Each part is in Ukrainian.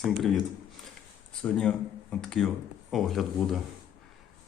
Всім привіт! Сьогодні такий огляд буде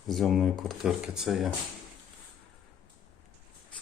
зйомної квартирки. Це є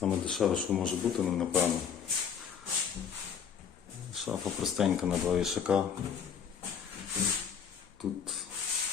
саме дешеве, що може бути, ну, напевно. Шафа простенька на два вішака. Тут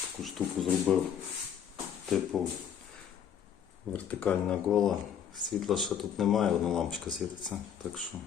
таку штуку зробив, типу вертикальна гола. Світла ще тут немає, одна лампочка світиться, так що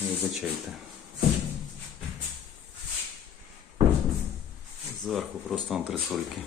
вибачайте. Зверху просто антресольки.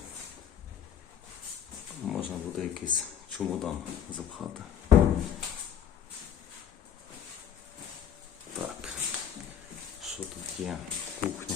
Можна буде якийсь чемодан запхати. Так. Що тут є? Кухня.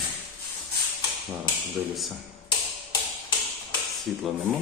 Зараз дивлюся. Світла нема.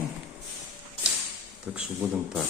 Так що будемо так.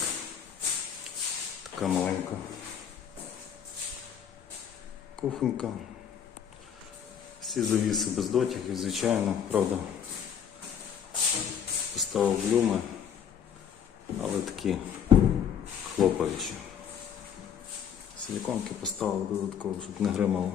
Така маленька кухонька. Всі завіси без дотягів, звичайно, правда. Поставив блюми, але такі хлопаючі. Силіконки поставив додатково, щоб не гримало.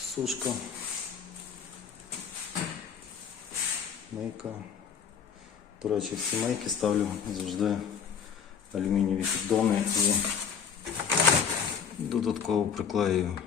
Сушка. Мийка. До речі, всі мийки ставлю завжди алюмінієві піддони і додатково приклею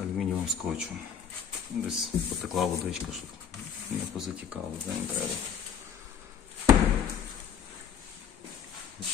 алюмінієвим скотчем. Десь потекла водичка, щоб не позатікало, де не треба.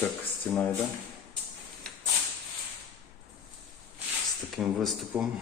Так, стіна йде. З таким виступом.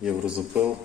Єврозапил.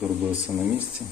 Турбився на місці.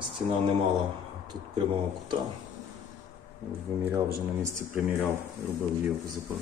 Стіна не мала тут прямого кута. Виміряв вже на місці, приміряв, робив її запив.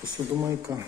Посудомийка.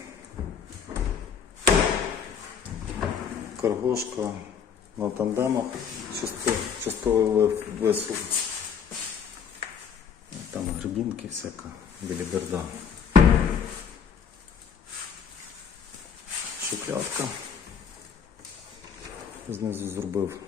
Каргошка на тандемах, частковий висув. Там грибінки всяка, біліберда. Шухлядка. Знизу зробив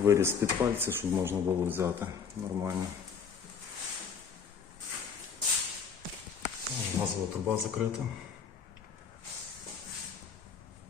виріз під пальці, щоб можна було взяти нормально. Газова труба закрита.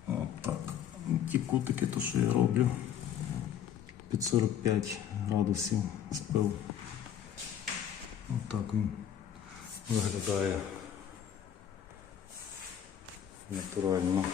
От так. Ті кутики, то що я роблю. Під 45 градусів спив. Отак він виглядає натурально.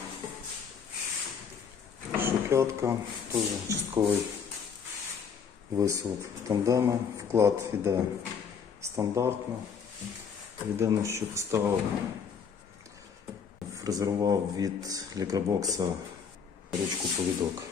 Шухлядка, теж частковий висув тандеми, вклад іде стандартно. Єдине, що поставив, фрезерував від лікробокса ручку повідок.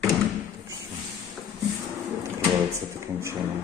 Так що відкривається таким чином.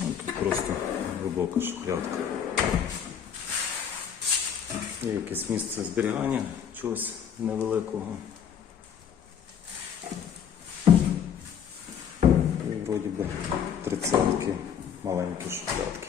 Ну, тут просто глибока шухлядка. Є якесь місце зберігання чогось невеликого. Вроді би тридцятки маленькі шухлядки.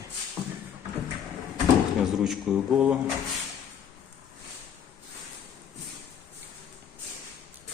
Кухня з ручкою гола.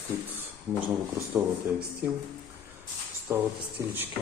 Тут можна використовувати як стіл, ставити стільчики.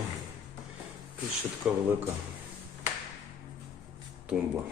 Тут ще така велика тумба.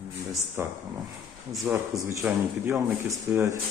Десь так воно. Зверху звичайні підйомники стоять.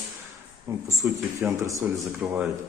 Ну, по суті, ті антресолі закривають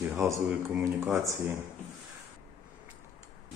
і газові комунікації,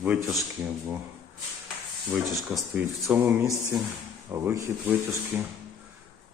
витяжки, бо витяжка стоїть в цьому місці, а вихід витяжки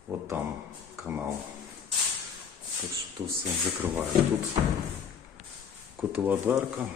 от там канал. Так що тут все закриває. Тут котова дверка,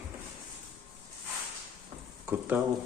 котел,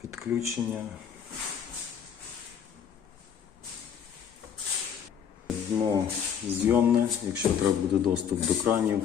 підключення. Дно зйомне, якщо треба буде доступ до кранів,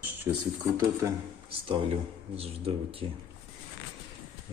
щось відкрутити, ставлю завжди оті,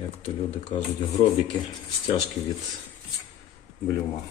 як то люди кажуть, гробіки, стяжки від блюма.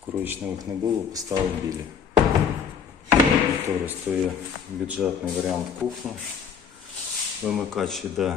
Коричневих не було, поставив білі. Торис то є бюджетний варіант кухні. Вимикач іде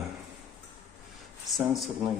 сенсорний.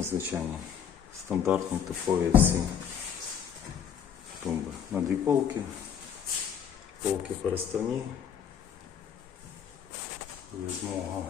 Звичайно, стандартні типові всі. тумби на дві полки. Полки переставні. Є змога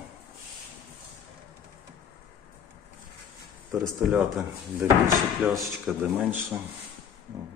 переставляти де більше пляшечка, де менше.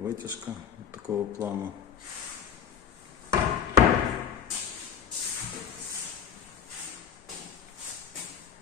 Витяжка такого плану.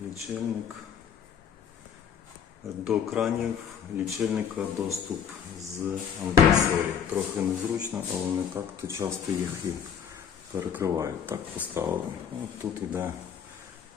Лічильник. До кранів лічильника доступ з антресолі. Трохи незручно, але не так то часто їх і перекривають. Так поставили. От тут іде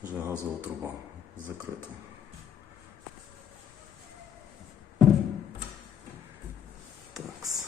вже газова труба закрита. Такс.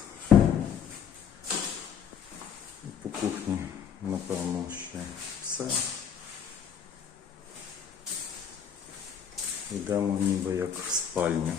По кухні, напевно, ще все. Йдемо ніби як в спальню.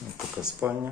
Ось така спальня.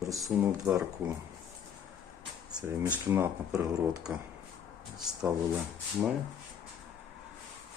Розсунув дверку. Це міжкімнатна перегородка. Ставили ми.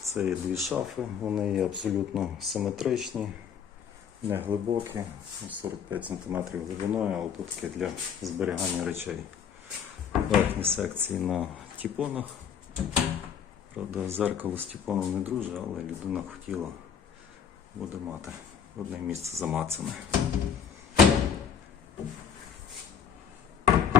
Це є дві шафи, вони є абсолютно симетричні, не глибокі, ну, 45 см глибиною, але тут таке для зберігання речей. Верхні секції на тіпонах. Правда, зеркало з тіпоном не друже, але людина хотіла буде мати одне місце замацане.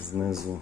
Знизу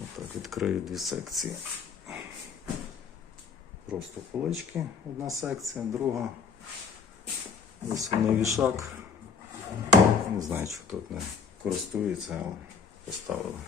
отак відкрию дві секції. Просто полички, одна секція, друга. Висувний вішак. Не знаю, чи тут не користується, але поставили.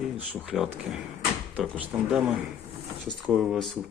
І шухлядки. Також тандеми частковий висув.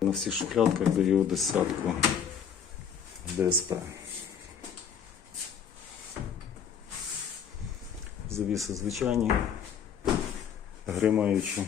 На всіх шухлядках даю десятку ДСП. Завіси звичайні, гримаючі.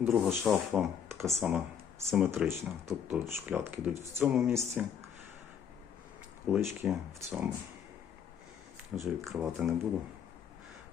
Друга шафа така сама симетрична. Тобто шухлядки йдуть в цьому місці, полички в цьому. Вже відкривати не буду.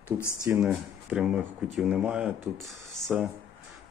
Тут стіни прямих кутів немає, тут все.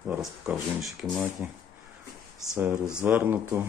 Зараз покажу в іншій кімнаті. Все розвернуто.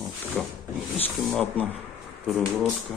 Ось така міжкімнатна перегородка.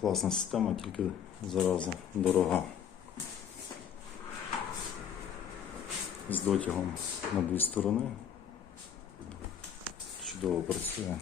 Класна система, тільки зараза дорога. З дотягом на дві сторони. Чудово працює.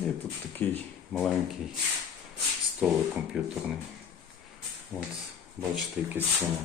І тут такий маленький столик комп'ютерний. От, бачите, ціни.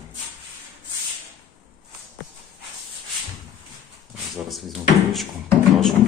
Зараз візьму табличку, покажу.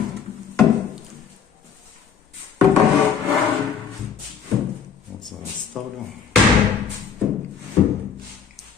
От зараз ставлю.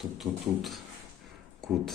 Тобто тут кут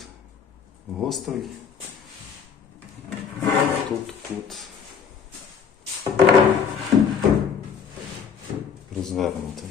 гострий, тут кут розвернутий.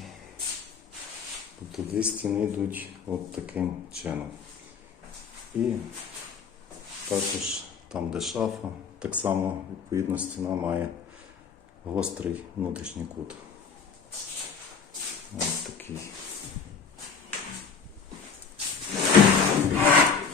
Тобто стіни йдуть от таким чином. І також там, де шафа, так само відповідно стіна має гострий внутрішній кут. Ось такий.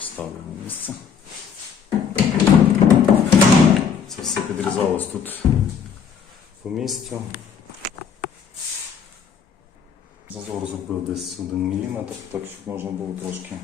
Ставлю на місце. Це все підрізалось тут по місцю. Зазор зробив десь 1 мм, так щоб можна було трошки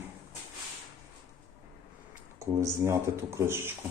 колись зняти ту кришечку.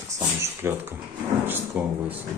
Так само шухлядка частково висуну.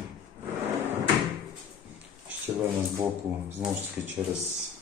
Щілина з боку, знову ж таки через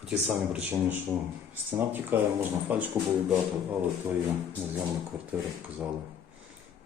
по тій самій причині, що стіна втікає, можна фальшку було дати, але то є наземна квартира, казали,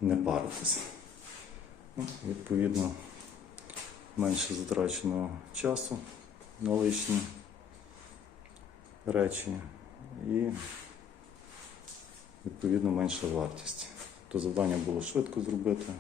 не паритися. Ну, Відповідно, менше затраченого часу на лишні речі і відповідно менша вартість. То завдання було швидко зробити,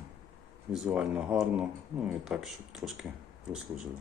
візуально гарно, ну і так, щоб трошки прослужило.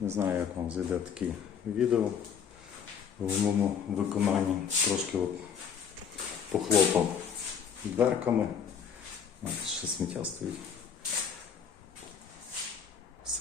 Не знаю, як вам зайде таке відео в моєму виконанні. Трошки от похлопав дверками. Ще сміття стоїть.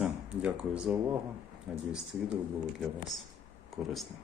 Все, дякую за увагу. Надіюсь, це відео було для вас корисним.